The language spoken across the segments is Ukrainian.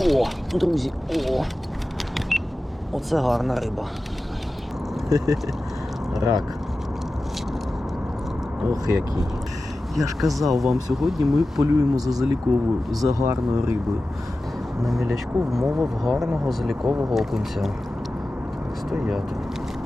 О, друзі, о! Оце гарна риба. Рак. Ох який. Я ж казав вам, сьогодні ми полюємо за заліковою, за гарною рибою. На мілячку вмовив гарного залікового окунця. Стояти.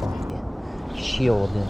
О, ще один.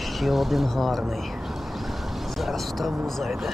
Ще один гарний. Зараз в траву зайде.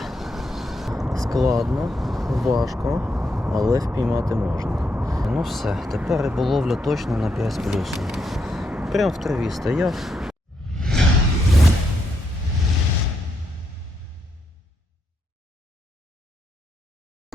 Складно, важко, але впіймати можна. Ну все, тепер риболовля точно на 5 з плюсом. Прям в траві стояв.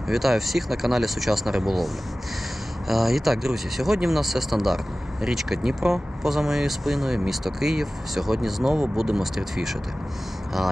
Вітаю всіх на каналі Сучасна риболовля. Е, І так, друзі, сьогодні в нас все стандартно. Річка Дніпро поза моєю спиною, місто Київ. Сьогодні знову будемо стрітфішити.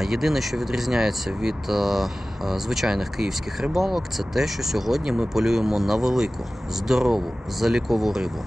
Єдине, що відрізняється від е, е, звичайних київських рибалок, це те, що сьогодні ми полюємо на велику, здорову, залікову рибу.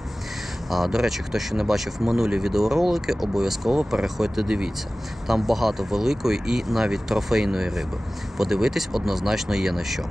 А, До речі, хто ще не бачив минулі відеоролики, обов'язково переходьте, дивіться. Там багато великої і навіть трофейної риби. Подивитись однозначно є на що.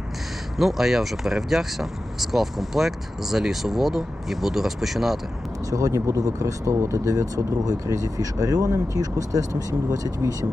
Ну, а я вже перевдягся, склав комплект, заліз у воду і буду розпочинати. Сьогодні буду використовувати 902 Crazy Fish Orion МТшку з тестом 728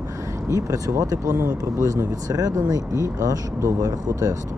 і працювати планую приблизно від середини і аж до верху тесту.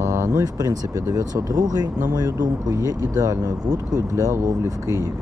Ну і в принципі 902, на мою думку, є ідеальною вудкою для ловлі в Києві.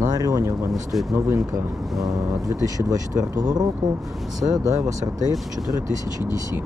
На Оріоні в мене стоїть новинка 2024 року. Це Daiwa Sartate 4000 DC.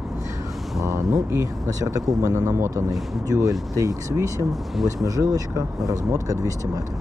Ну і на сертаку в мене намотаний Duel TX8, восьмижилочка, розмотка 200 метрів.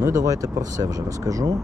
Ну і давайте про все вже розкажу.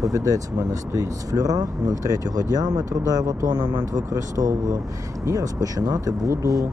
Повідець в мене стоїть з флюра 0,3 діаметру Tournament використовую. І розпочинати буду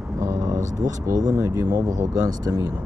з 2,5 дюймового Ганстаміну.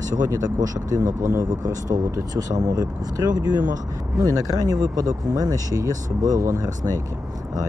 Сьогодні також активно планую використовувати цю саму рибку в 3 дюймах. Ну і на крайній випадок у мене ще є з собою лонгерснейки,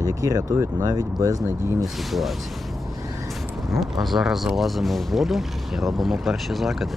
які рятують навіть безнадійні ситуації. Ну, а зараз залазимо в воду і робимо перші закиди.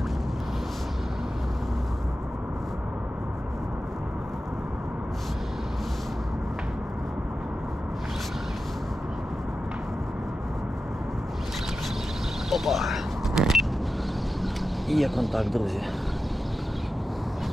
Контакт, друзі.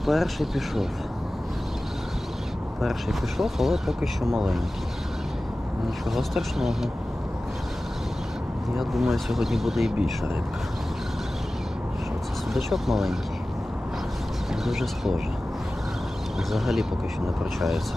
Перший пішов. Перший пішов, але поки що маленький. Нічого страшного. Я думаю, сьогодні буде і більша рибка. Що це судачок маленький? Дуже схоже. Взагалі поки що не прочається.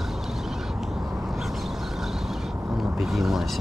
Ну, підіймайся.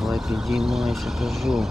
Давай підіймайся, кажу.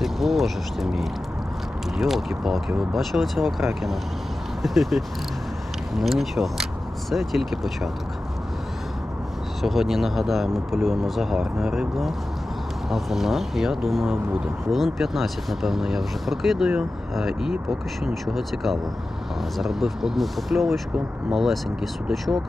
Ти боже ж ти мій. Йолки-палки, ви бачили цього кракена? ну нічого, це тільки початок. Сьогодні нагадаю, ми полюємо за гарною рибою, а вона, я думаю, буде. Хвилин 15, напевно, я вже прокидаю, і поки що нічого цікавого. Заробив одну покльовочку, малесенький судачок,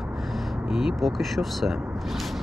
і поки що все.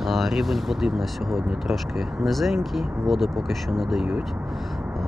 А рівень води в нас сьогодні трошки низенький, води поки що не дають.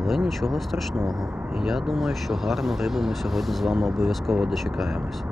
Але нічого страшного. І Я думаю, що гарну рибу ми сьогодні з вами обов'язково дочекаємось.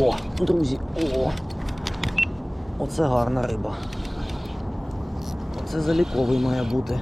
О, друзі! Оце гарна риба. Оце заліковий має бути.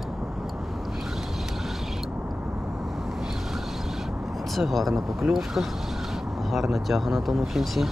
Це гарна покльовка, гарна тяга на тому кінці.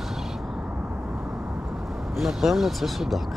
Напевно, це судак.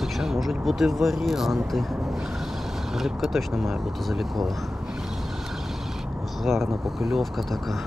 Хоча можуть бути варіанти. Рибка точно має бути залікова. Гарна покльовка така.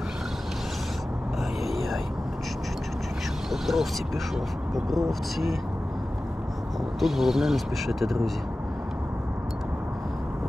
Бровці пішов. По бровці. Тут головне не спішити, друзі.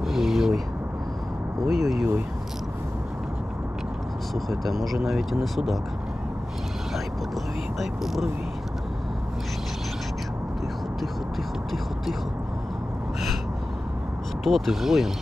Ой-ой-ой. Ой-ой-ой. Слухайте, може навіть і не судак. Ай по брові, ай по брові. Тихо, тихо, тихо, тихо, тихо. Хто ти, воїн?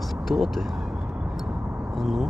Хто ти? А ну.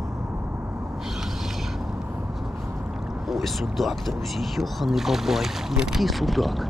Ой, судак, друзі, йоханий бабай, який судак.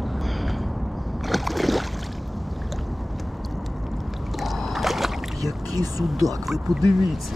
Який судак, ви подивіться.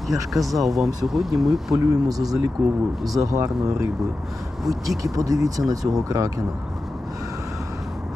Я ж казав вам сьогодні, ми полюємо за заліковою, за гарною рибою. Ви тільки подивіться на цього кракена.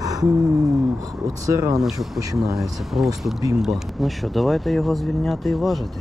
Фух, оце раночок починається, просто бімба. Ну що, давайте його звільняти і важити.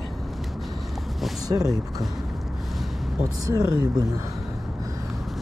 Оце рибка. Оце рибина.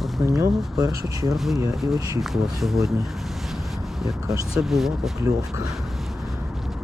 От на нього в першу чергу я і очікував сьогодні. Яка ж це була покльовка.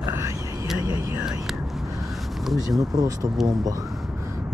Ай-яй-яй-яй-яй. Друзі, ну просто бомба.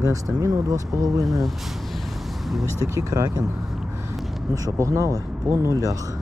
Генста мінус 2,5. І ось такий кракен. Ну що, погнали? По нулях.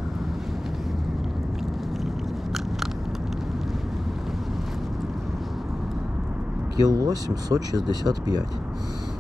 Кіло 765.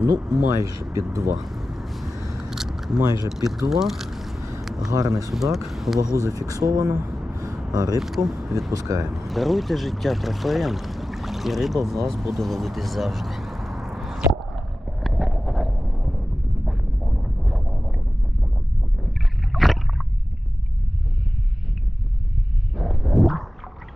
Ну, майже під 2. Майже під 2. Гарний судак, вагу зафіксовано, а рибку відпускаємо. Даруйте життя трофеям, і риба вас буде ловитись завжди.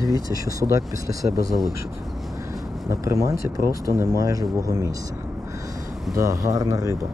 Дивіться, що судак після себе залишив. На приманці просто немає живого місця. Да, гарна риба,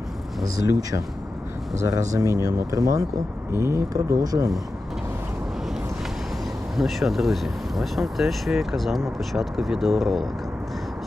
злюча. Зараз замінюємо приманку і продовжуємо. Ну що, друзі, ось вам те, що я і казав на початку відеоролика.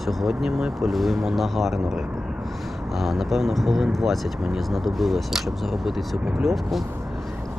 Сьогодні ми полюємо на гарну рибу. А, напевно, хвилин 20 мені знадобилося, щоб зробити цю покльовку.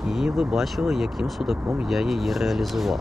І ви бачили, яким судаком я її реалізував.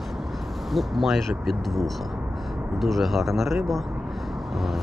Ну, майже під двуха. Дуже гарна риба.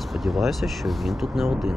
Сподіваюся, що він тут не один.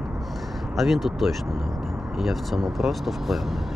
А він тут точно не один. І я в цьому просто впевнений.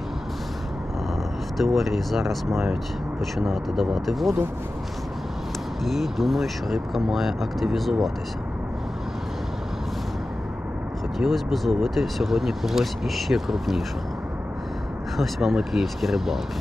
В теорії зараз мають починати давати воду. І думаю, що рибка має активізуватися. Хотілося б зловити сьогодні когось іще крупнішого. Ось вам і київські рибалки.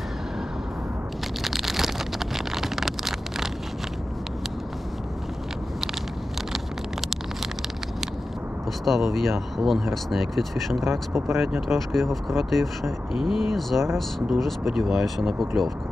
Поставив я лонгер снейк від Fish Racks, попередньо трошки його вкоротивши, і зараз дуже сподіваюся на покльовку.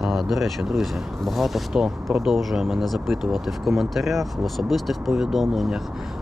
А, до речі, друзі, багато хто продовжує мене запитувати в коментарях, в особистих повідомленнях,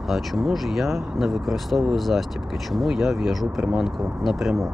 а чому ж я не використовую застібки, чому я в'яжу приманку напряму.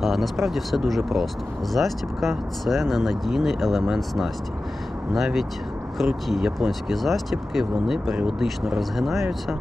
А, насправді все дуже просто. Застібка це ненадійний елемент снасті. Навіть круті японські застібки, вони періодично розгинаються.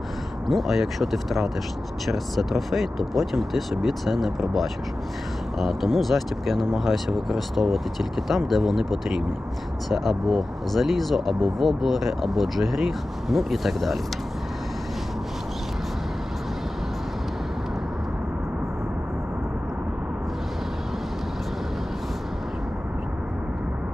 Ну, а якщо ти втратиш через це трофей, то потім ти собі це не пробачиш. А, тому застібки я намагаюся використовувати тільки там, де вони потрібні. Це або залізо, або воблери, або джигріх, ну і так далі.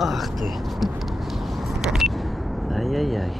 Ах ти! Ай-яй-яй.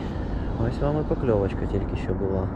Ось вам і покльовочка тільки що була.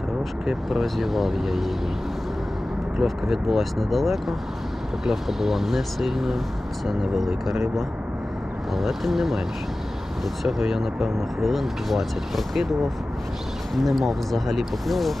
Трошки прозівав я її. Покльовка відбулася недалеко. Покльовка була не сильною, це невелика риба. Але тим не менш. До цього я, напевно, хвилин 20 прокидував, не мав взагалі покльовок.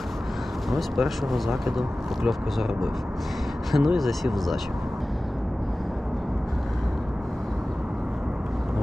Ось першого закиду покльовку заробив. Ну і засів в зачіп.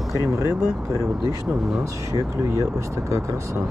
Окрім риби, періодично в нас ще клює ось така краса.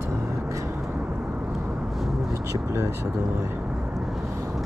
Так. Відчіпляйся давай.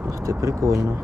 Ах ти, прикольно.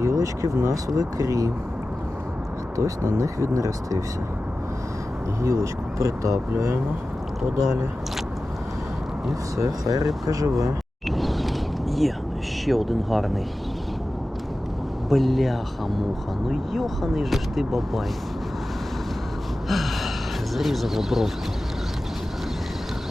Гілочки в нас в ікрі. Хтось на них віднерестився. Гілочку притаплюємо подалі. І все, хай рибка живе. Є, ще один гарний. Бляха-муха, ну йоханий же ж ти бабай. Зрізав обровку.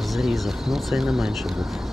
Зрізав, ну це й не менше буде.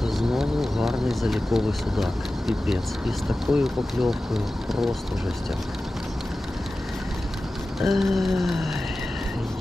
Це знову гарний заліковий судак. Піпець. І з такою покльовкою просто жестяк.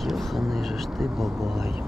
Йоханий же ж ти бабай.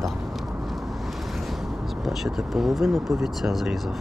Да. Ось Бачите, половину повіця зрізав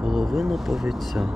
половину повіця.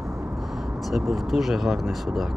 Це був дуже гарний судак.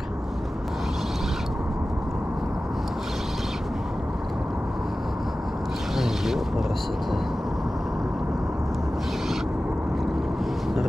Ой, Йопарасоте.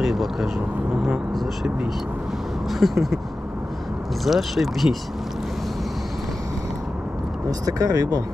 Риба кажу. Ага, зашибісь. Зашибісь. Ось така риба.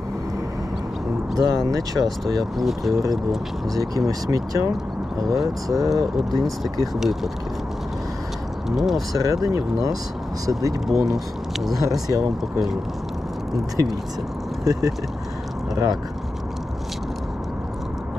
Да, не часто я плутаю рибу з якимось сміттям, але це один з таких випадків. Ну, а всередині в нас сидить бонус. Зараз я вам покажу. Дивіться. Рак.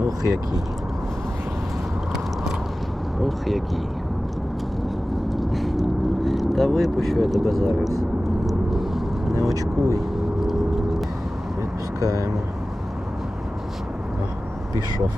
Ох який. Ох який. Та випущу я тебе зараз. Не очкуй. Відпускаємо. О, пішов.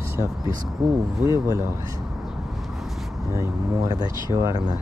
Вся в піску вивалялась. Ай, морда чорна.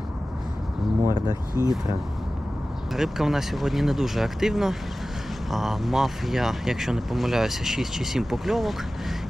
Морда хитра. Рибка в нас сьогодні не дуже активна. А, мав я, якщо не помиляюся, 6 чи 7 покльовок,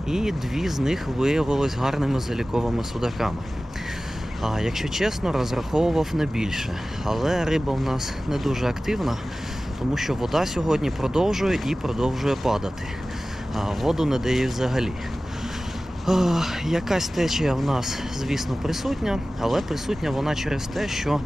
і дві з них виявились гарними заліковими судаками. А, якщо чесно, розраховував не більше. Але риба в нас не дуже активна, тому що вода сьогодні продовжує і продовжує падати. А, воду не дає взагалі. А, якась течія в нас, звісно, присутня, але присутня вона через те, що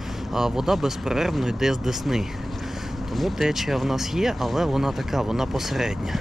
вода безперервно йде з десни. Тому течія в нас є, але вона така, вона посередня.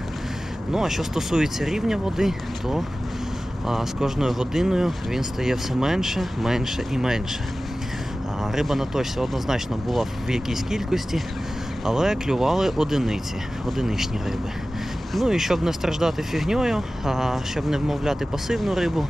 Ну а що стосується рівня води, то а, з кожною годиною він стає все менше, менше і менше. А, риба на точці однозначно була в якійсь кількості, але клювали одиниці, одиничні риби. Ну і щоб не страждати фігньою, а, щоб не вмовляти пасивну рибу,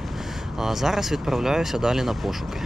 а, зараз відправляюся далі на пошуки.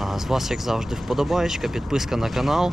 А, з вас, як завжди, вподобаєчка, підписка на канал.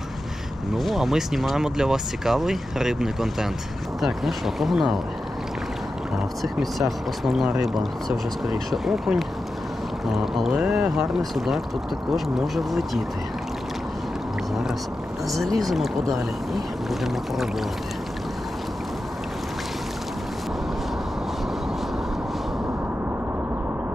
Ну, а ми знімаємо для вас цікавий рибний контент. Так, ну що, погнали. В цих місцях основна риба це вже скоріше окунь, але гарний судак тут також може влетіти. Зараз заліземо подалі і будемо пробувати.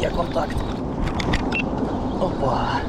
Є контакт. Опа.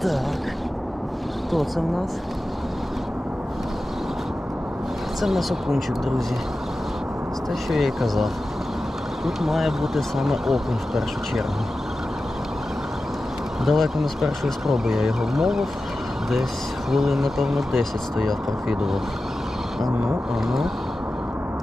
Так. Хто це в нас? Це в нас друзі. Це те, що я і казав. Тут має бути саме окунь в першу чергу. Далеко не з першої спроби я його вмовив. Десь хвилин, напевно, 10 стояв, прокидував. Ану, ану.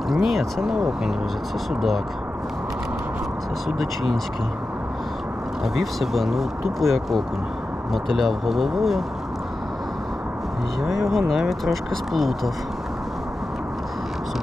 Ні, це не окунь, друзі, це судак. Це судачинський. А вів себе, ну, тупо як окунь. Мотиляв головою. Я його навіть трошки сплутав.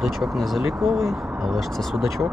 Судачок не заліковий, але ж це судачок.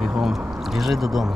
Бігом, біжи додому.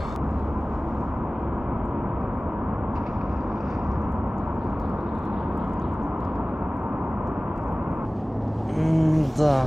Да,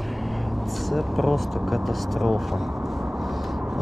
це просто катастрофа.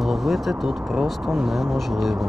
Ловити тут просто неможливо.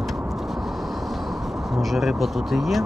Може риба тут і є,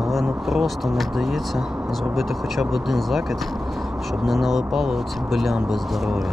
але ну просто не вдається зробити хоча б один закид, щоб не налипали оці белямби здорові.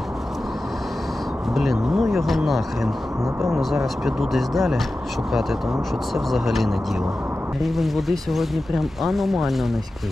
Блін, ну його нахрен. Напевно зараз піду десь далі шукати, тому що це взагалі не діло. Рівень води сьогодні прям аномально низький.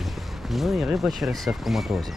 Ну і риба через це в коматозі.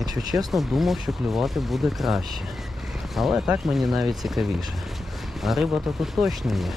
Якщо чесно, думав, що клювати буде краще. Але так мені навіть цікавіше. А риба то тут точно є.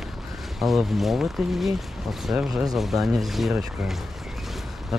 Але вмовити її оце вже завдання з зірочкою.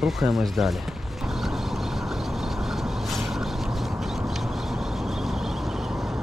Рухаємось далі.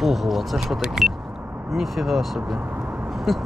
Ого, це що таке? Ніфіга собі.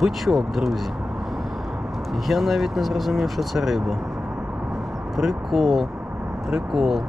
Бичок, друзі. Я навіть не зрозумів, що це риба. Прикол, прикол.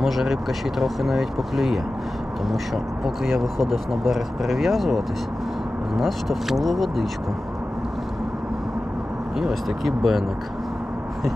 Може рибка ще й трохи навіть поклює. Тому що поки я виходив на берег перев'язуватись, в нас штовхнули водичку. І ось такий беник. Хе.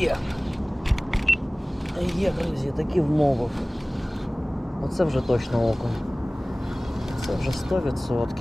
Є. Є, друзі, такі вмовив. Оце вже точно окунь. Це вже 100%.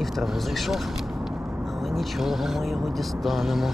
І в траву зайшов. Але нічого, ми його дістанемо.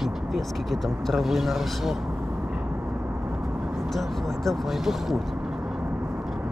Піпець, скільки там трави наросло. Давай, давай, виходь.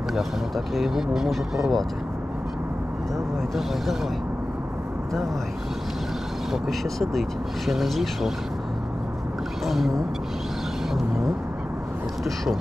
Бляха, ну так я і губу можу порвати. Давай, давай, давай. Давай. Поки ще сидить, ще не зійшов. А ну. А ти що?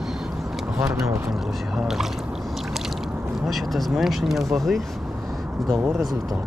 Гарний окунь, друзі, гарний. Бачите, зменшення ваги дало результат.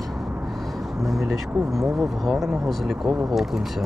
На мілячку вмовив гарного залікового окунця.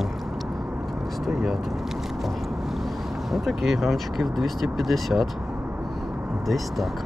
Стояти. О. Ну такий грамчиків 250. Десь так.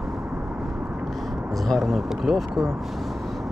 З гарною покльовкою.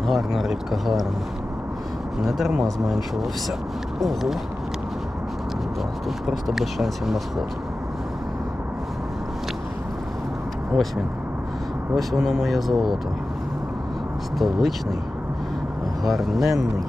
Гарна рибка, гарна. Не дарма зменшувався. Ого. Тут просто без шансів на сход. Ось він. Ось воно моє золото. Столичний, гарненний.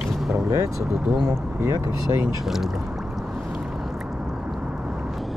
Відправляється додому, як і вся інша риба.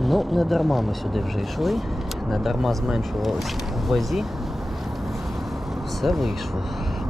Ну, не дарма ми сюди вже йшли, не дарма зменшувалися в вазі. Все вийшло.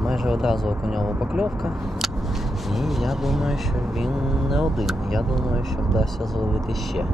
Майже одразу окуньова покльовка. І я думаю, що він не один. Я думаю, що вдасться зловити ще.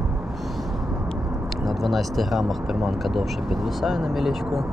На 12 грамах приманка довше підвисає на мілячку.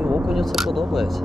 І окуню це подобається.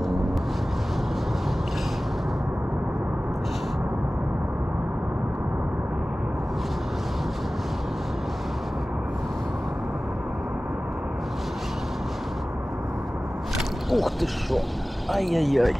Ух ти що! Ай-яй-яй!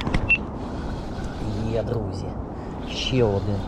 Є, друзі. Ще один.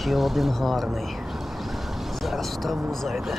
Ще один гарний. Зараз в траву зайде.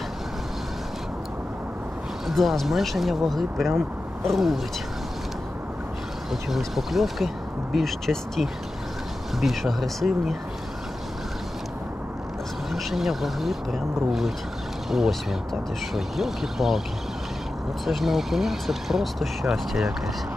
Да, зменшення ваги прям рулить. Почались покльовки більш часті, більш агресивні. Зменшення ваги прям рулить. Ось він, та ти що, йолки-палки. Ну це ж не окуня, це просто щастя якесь.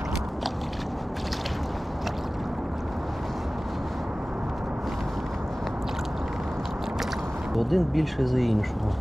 Один більший за іншого.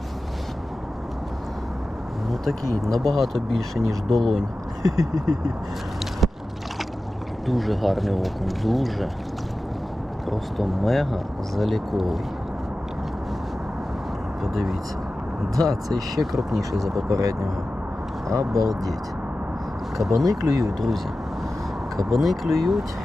Ну такий, набагато більше, ніж долонь. Дуже гарний окунь, дуже. Просто мега заліковий. Подивіться. Да, це ще крупніший за попереднього. Обалдеть. Кабани клюють, друзі. Кабани клюють.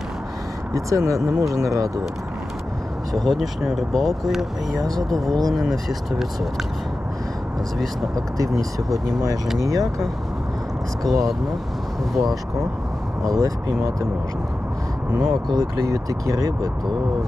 І це не, не може не радувати. Сьогоднішньою рибалкою я задоволений на всі 100%. Звісно, активність сьогодні майже ніяка. Складно, важко, але впіймати можна. Ну а коли клюють такі риби, то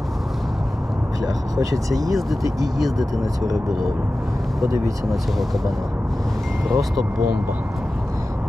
бляха, хочеться їздити і їздити на цю риболовлю. Подивіться на цього кабана. Просто бомба.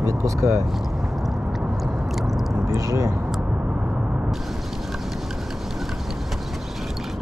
Відпускай. Біжи.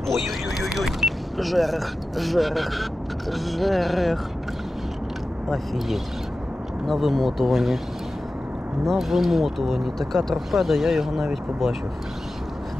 Ой-ой-ой-ой. Жерех, жерех, жерех. Офігеть. На вимотуванні. На вимотуванні. Така торпеда, я його навіть побачив.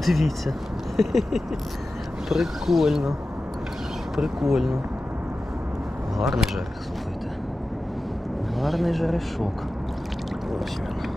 Дивіться. Прикольно. Прикольно. Гарний жерех, слухайте. Гарний жерешок. Ось він.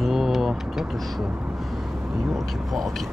Да, та ти що? Йолки-палки.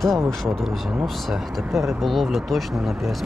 Та ви що, друзі, ну все, тепер риболовля точно на 5 з.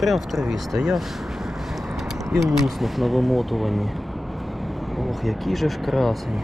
Прям в траві стояв і луснув на вимотуванні. Ох, який же ж красень.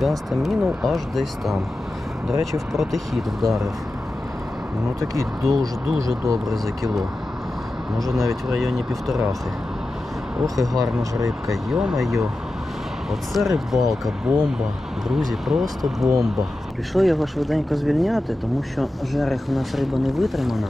Ганста мінув аж десь там. До речі, в протихід вдарив. Ну такий дуже-дуже добрий за кіло. Може навіть в районі півторахи. Ох і гарна ж рибка, йо-майо. Оце рибалка, бомба. Друзі, просто бомба. Пішли його швиденько звільняти, тому що жерех у нас риба не витримана.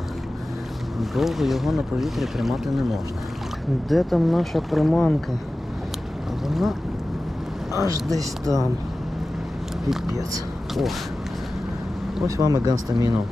Довго його на повітрі тримати не можна. Де там наша приманка? Вона аж десь там. Піпець. Ох. Ось вам і ганстамінов.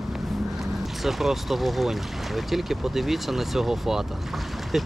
Це просто вогонь. Ви тільки подивіться на цього фата.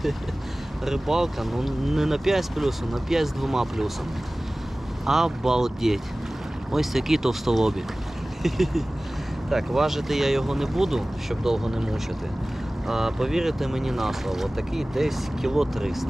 рибалка, ну не на 5 плюсом, на 5 з двома плюсом. Обалдеть. Ось такий товстолобік. Так, важити я його не буду, щоб довго не мучити. А повірите мені на слово, такий десь кіло 300.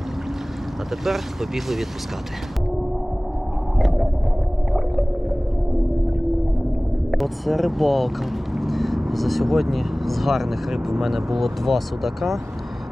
А тепер побігли відпускати. Оце рибалка. За сьогодні з гарних риб у мене було два судака.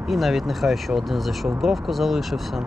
І навіть нехай що один зайшов бровку, залишився.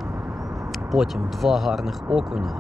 Потім два гарних окуня.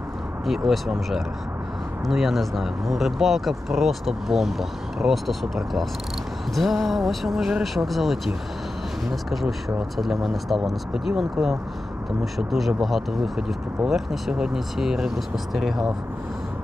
І ось вам жерех. Ну я не знаю. Ну рибалка просто бомба. Просто супер клас. Да, ось вам і жерешок залетів. Не скажу, що це для мене стало несподіванкою, тому що дуже багато виходів по поверхні сьогодні цієї риби спостерігав.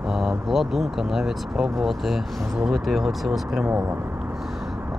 А, Була думка навіть спробувати зловити його цілеспрямовано.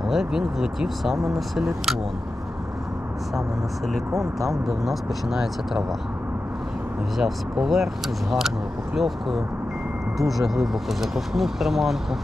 Але він влетів саме на силікон. Саме на силікон, там, де в нас починається трава. Взяв з поверхні з гарною покльовкою, дуже глибоко заковтнув приманку.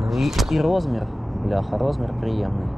Ну і, і розмір, бляха, розмір приємний.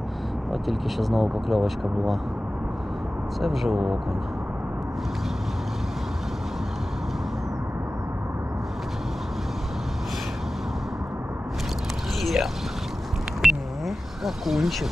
От тільки що знову покльовочка була. Це вже окунь. Є. М, Окунчик.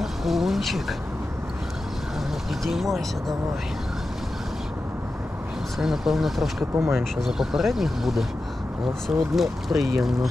Окунчик. Ну підіймайся давай. Це напевно трошки поменше за попередніх буде, але все одно приємно.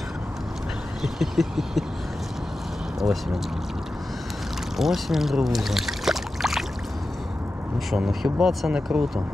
Ось він. Ось він, друзі. Ну що, ну хіба це не круто?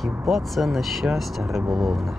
Хіба це не щастя риболовне?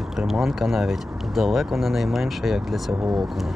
І приманка навіть далеко не найменша, як для цього окуня.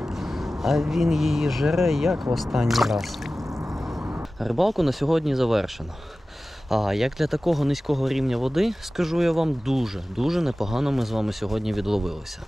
А він її жере як в останній раз. Рибалку на сьогодні завершено. А як для такого низького рівня води, скажу я вам, дуже, дуже непогано ми з вами сьогодні відловилися.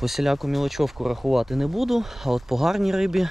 Усіляку мілочовку рахувати не буду, а от по гарній рибі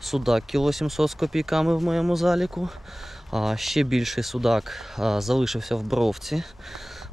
судак кіло 700 з копійками в моєму заліку. А ще більший судак а, залишився в бровці.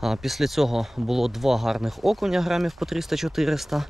А, після цього було два гарних окуня грамів по 300-400,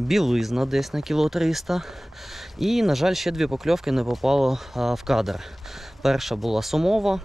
білизна десь на кіло 300. І, на жаль, ще дві покльовки не попало в кадр. Перша була сомова,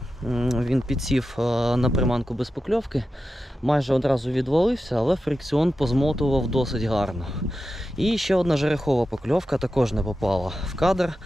він підсів на приманку без покльовки, майже одразу відвалився, але фрикціон позмотував досить гарно. І ще одна жерехова покльовка також не попала в кадр.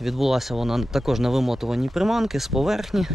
Відбулася вона також на вимотуванні приманки з поверхні.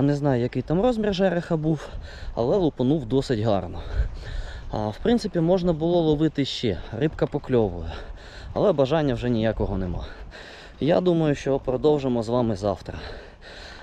Не знаю, який там розмір жереха був, але лупанув досить гарно. В принципі, можна було ловити ще, рибка покльовує, але бажання вже ніякого нема. Я думаю, що продовжимо з вами завтра.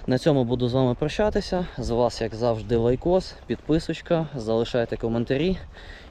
На цьому буду з вами прощатися. З вас, як завжди, лайкос, підписочка, залишайте коментарі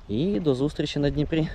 і до зустрічі на Дніпрі.